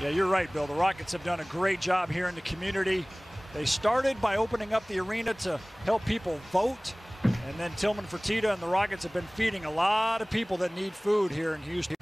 Yeah, you're right, Bill. The Rockets have done a great job here in the community. They started by opening up the arena to help people vote. And then Tillman Fertitta and the Rockets have been feeding a lot of people that need food here in Houston.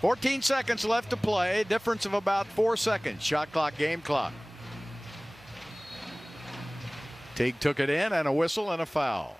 14 seconds left to play. Difference of about four seconds. Shot clock, game clock. Teague took it in and a whistle and a foul.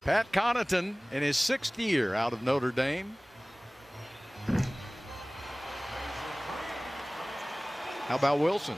Pat Connaughton in his sixth year out of Notre Dame. How about Wilson?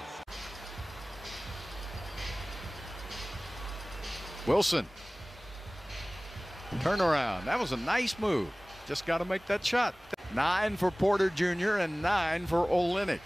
Wilson. Turnaround. That was a nice move. Just got to make that shot. Nine for Porter Jr. and nine for Olynyk.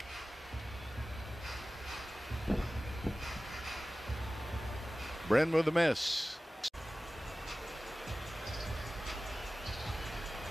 Bryn with a miss.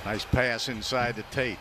Nice pass inside to Tate.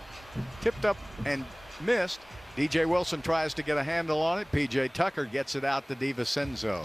Tipped up and missed. DJ Wilson tries to get a handle on it. PJ Tucker gets it out to DiVincenzo.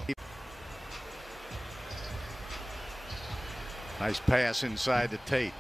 Nice pass inside to Tate.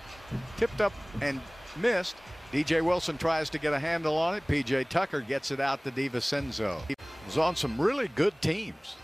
Tipped up and missed. DJ Wilson tries to get a handle on it. PJ Tucker gets it out to DiVincenzo. He was on some really good teams.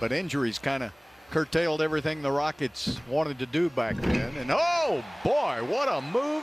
But injuries kind of curtailed everything the Rockets wanted to do back then. And oh boy, what a move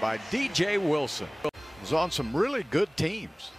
by DJ Wilson. Was on some really good teams.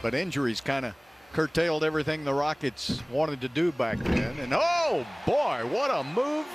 But injuries kind of curtailed everything the Rockets wanted to do back then. And oh boy, what a move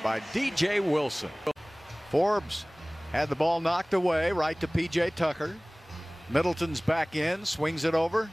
by DJ Wilson. Forbes had the ball knocked away right to PJ Tucker. Middleton's back in, swings it over.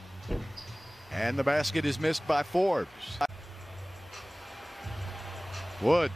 And the basket is missed by Forbes. Wood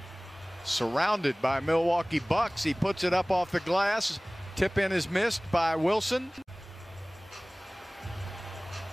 surrounded by Milwaukee Bucks. He puts it up off the glass. Tip in is missed by Wilson.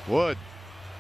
Wood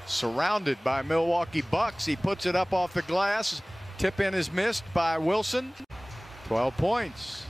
surrounded by Milwaukee Bucks. He puts it up off the glass. Tip in is missed by Wilson. 12 points.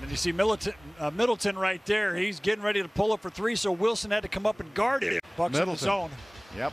And you see Middleton, uh, Middleton right there. He's getting ready to pull up for three, so Wilson had to come up and guard it. Bucks in the Middleton. zone. Yep.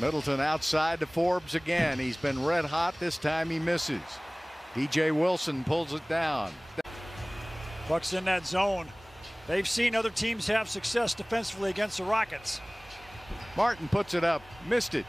Middleton outside to Forbes again. He's been red hot. This time he misses. DJ Wilson pulls it down. Bucks in that zone. They've seen other teams have success defensively against the Rockets. Martin puts it up. Missed it.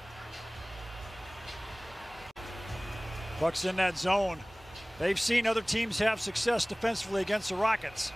Bucks in that zone. They've seen other teams have success defensively against the Rockets.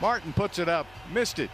Martin puts it up. Missed it.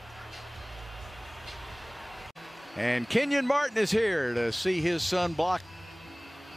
And Kenyon Martin is here to see his son block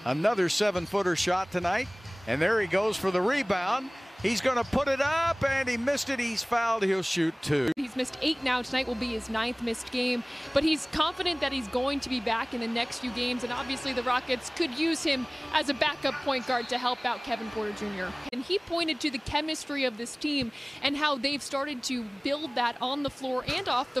another seven footer shot tonight. And there he goes for the rebound. He's going to put it up and he missed it. He's fouled. He'll shoot two. He's missed eight now. Tonight will be his ninth missed game, but he's confident that he's going to be back in the next few games. And obviously, the Rockets could use him as a backup point guard to help out Kevin Porter Jr. And he pointed to the chemistry of this team and how they've started to build that on the floor and off the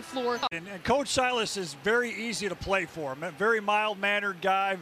floor. And, and Coach Silas is very easy to play for. A very mild mannered guy,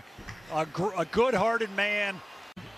a, gr- a good hearted man.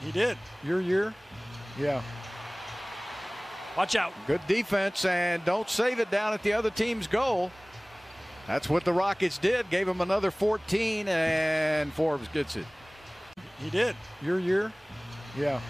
He did. Your year? Yeah. Watch out. Good defense and don't save it down at the other team's goal. That's what the Rockets did. Gave him another 14 and Forbes gets it. He did. Your year? Yeah.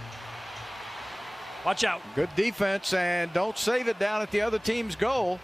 Watch out. Good defense and don't save it down at the other team's goal.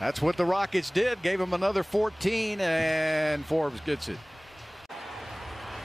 That's what the Rockets did. Gave him another 14 and Forbes gets it.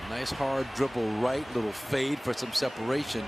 Nice hard dribble right, little fade for some separation.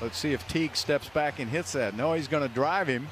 Let's see if Teague steps back and hits that. No, he's going to drive him.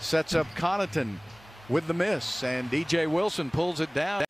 Sets up Connaughton with the miss, and DJ Wilson pulls it down.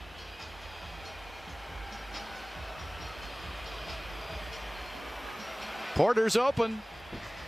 Porter's open.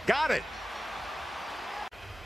Got it.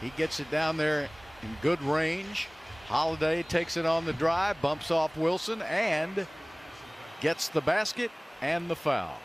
He gets it down there in good range. Holiday takes it on the drive, bumps off Wilson, and gets the basket and the foul.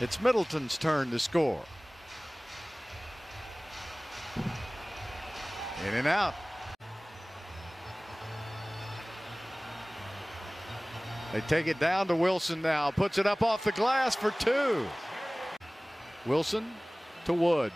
It's Middleton's turn to score. In and out. They take it down to Wilson now. Puts it up off the glass for two. Wilson to Wood.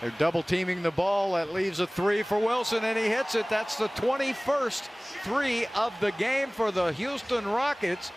They're double teaming the ball. That leaves a three for Wilson, and he hits it. That's the 21st three of the game for the Houston Rockets.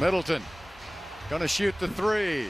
Middleton going to shoot the three.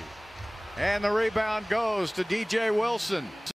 And the rebound goes to DJ Wilson.